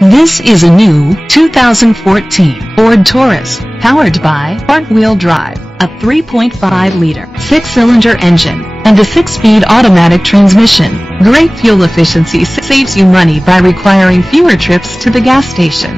This is a new 2014 Ford Taurus, powered by front-wheel drive, a 3.5-liter six-cylinder engine, and a six-speed automatic transmission. Great fuel efficiency saves you money by requiring fewer trips to the gas station.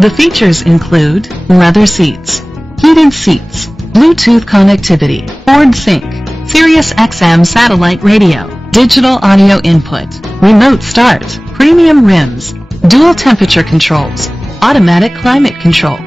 The features include leather seats, heated seats, Bluetooth connectivity, Ford Sync, Sirius XM satellite radio, digital audio input, remote start, premium rims, dual temperature controls, automatic climate control.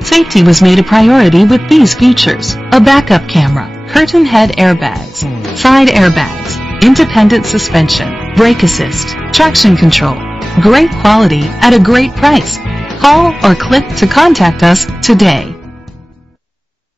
Safety was made a priority with these features. A backup camera, curtain head airbags, side airbags, independent suspension, brake assist, traction control. Great quality at a great price. Call or click to contact us today.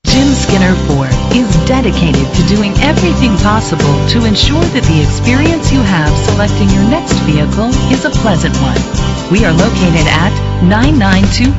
Jim Skinner Ford is dedicated to doing everything possible to ensure that the experience you have selecting your next vehicle is a pleasant one. We are located at 9924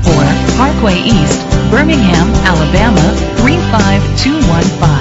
Parkway East, Birmingham, Alabama 35215.